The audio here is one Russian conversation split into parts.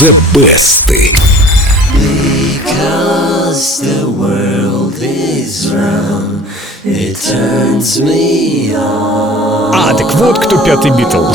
The Best. Because the world is round, it turns me on. А, так вот кто пятый Битл.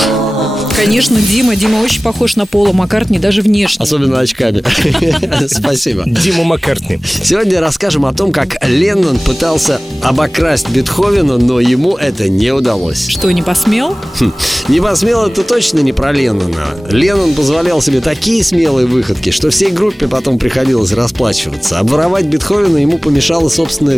Конечно, Дима. Дима очень похож на Пола Маккартни, даже внешне. Особенно очками. Спасибо. Дима Маккартни. Сегодня расскажем о том, как Леннон пытался обокрасть Бетховена, но ему это не удалось. Что, не посмел? Хм, Не посмел это точно не про Леннона. Леннон позволял себе такие смелые выходки, что всей группе потом приходилось расплачиваться. Обворовать Бетховена ему помешало собственное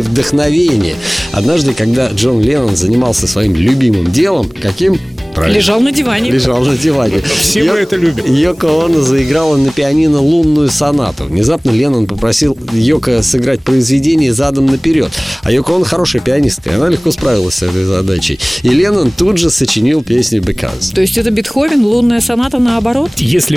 вдохновение. Однажды, когда Джон Леннон занимался своим любимым делом, каким? Правильно. Лежал на диване. Лежал на диване. Все мы это любим. Йоко Оно заиграла на пианино лунную сонату. Внезапно Леннон попросил Йоко сыграть произведение задом наперед. А Йоко Оно хорошая пианистка, и она легко справилась с этой задачей. И Леннон тут же сочинил песню «Because». То есть это Бетховен, лунная соната наоборот? Если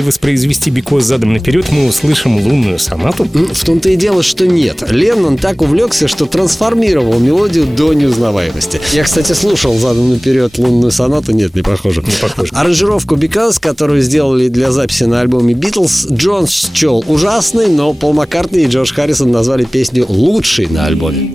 воспроизвести Бикос задом наперед, мы услышим лунную сонату. В том-то и дело, что нет. Леннон так увлекся, что трансформировал мелодию до неузнаваемости. Я, кстати, слушал задом наперед лунную сонату. Нет, не похоже. Не похоже. Аранжировку Because, которую сделали для записи на альбоме Beatles, Джон счел ужасной, но Пол Маккартни и Джордж Харрисон назвали песню лучшей на альбоме.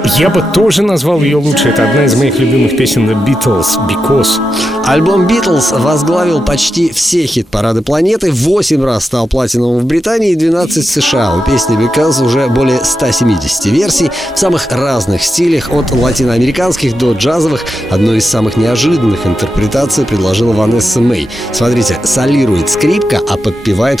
Я бы тоже назвал ее лучше. Это одна из моих любимых песен The Beatles, Because. Альбом Beatles возглавил почти все хит-парады планеты, 8 раз стал платиновым в Британии и 12 в США. У песни Because уже более 170 версий в самых разных стилях, от латиноамериканских до джазовых. Одной из самых неожиданных интерпретаций предложила Ванесса Мэй. Смотрите, солирует скрипка, а подпевает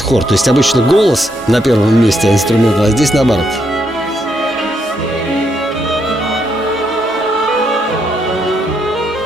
хор. То есть обычно голос на первом месте, а инструмент, а здесь наоборот.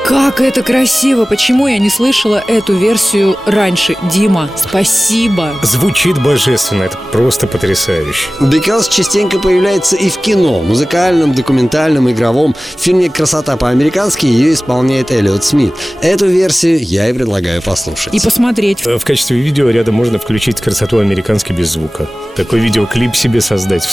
Как это красиво! Почему я не слышала эту версию раньше? Дима, спасибо! Звучит божественно. Это просто потрясающе. Because частенько появляется и в кино, музыкальном, документальном, игровом. В фильме «Красота по-американски» ее исполняет Эллиот Смит. Эту версию я и предлагаю послушать. И посмотреть. Э, В качестве видео рядом можно включить красоту американский без звука. Такой видеоклип себе создать в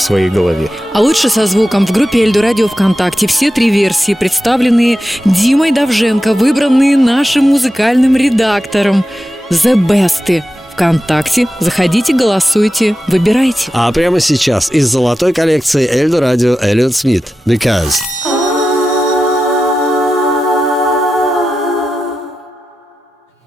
своей голове. А лучше со звуком в группе Эльдо Радио ВКонтакте. Все три версии, представленные Димой Давженко, выбранные нашим музыкальным редактором. The Best. ВКонтакте. Заходите, голосуйте, выбирайте. А прямо сейчас из золотой коллекции Эльдо Радио Эллиот Смит. Because.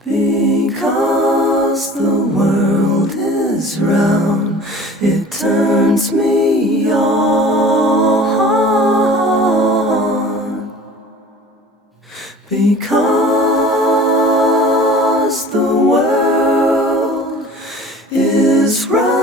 Because the world is round, it turns me on. Because the world is round.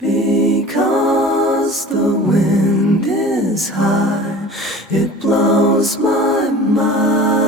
Because the wind is high, it blows my mind.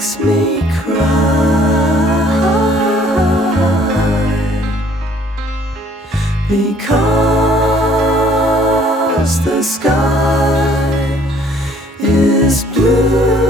makes me cry because the sky is blue.